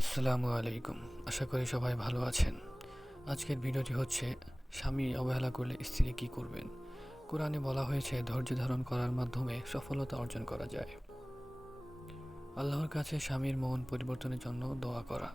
আসসালামু আলাইকুম। আশা করি সবাই ভালো আছেন। আজকের ভিডিওটি হচ্ছে, স্বামী অবহেলা করলে স্ত্রী কী করবেন? কোরআনে বলা হয়েছে, ধৈর্য ধারণ করার মাধ্যমে সফলতা অর্জন করা যায়। আল্লাহর কাছে স্বামীর মন পরিবর্তনের জন্য দোয়া করা।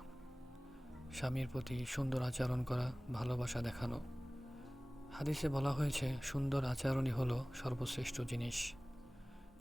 স্বামীর প্রতি সুন্দর আচরণ করা, ভালোবাসা দেখানো। হাদিসে বলা হয়েছে, সুন্দর আচরণই হলো সর্বশ্রেষ্ঠ জিনিস।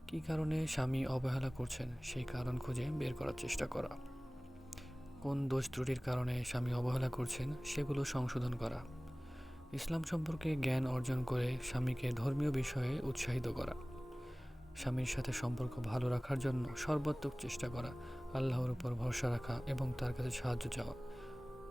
কী কারণে স্বামী অবহেলা করছেন, সেই কারণ খুঁজে বের করার চেষ্টা করা। কোন দোষ ত্রুটির কারণে স্বামী অবহেলা করছেন সেগুলো সংশোধন করা। ইসলাম সম্পর্কে জ্ঞান অর্জন করে স্বামীকে ধর্মীয় বিষয়ে উৎসাহিত করা। স্বামীর সাথে সম্পর্ক ভালো রাখার জন্য সর্বাত্মক চেষ্টা করা, আল্লাহর উপর ভরসা রাখা এবং তার কাছে সাহায্য চাওয়া।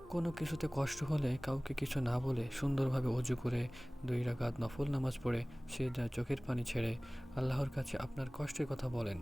কোনো কিছুতে কষ্ট হলে কাউকে কিছু না বলে সুন্দরভাবে অজু করে দুই রাকাত নফল নামাজ পড়ে, সে যা চোখের পানি ছেড়ে আল্লাহর কাছে আপনার কষ্টের কথা বলেন।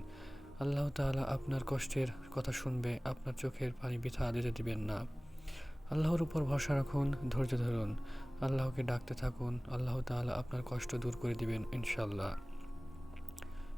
আল্লাহ তালা আপনার কষ্টের কথা শুনবে, আপনার চোখের পানি বৃথা দিতে দিবেন না। আল্লাহর উপর ভরসা রাখুন, ধৈর্য ধরুন। আল্লাহকে ডাকতে থাকুন, আল্লাহ তালা আপনার কষ্ট দূর করে দিবেন ইনশাল্লাহ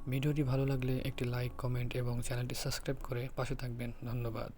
ভিডিওটি ভালো লাগলে একটি লাইক, কমেন্ট এবং চ্যানেলটি সাবস্ক্রাইব করে পাশে থাকবেন। ধন্যবাদ।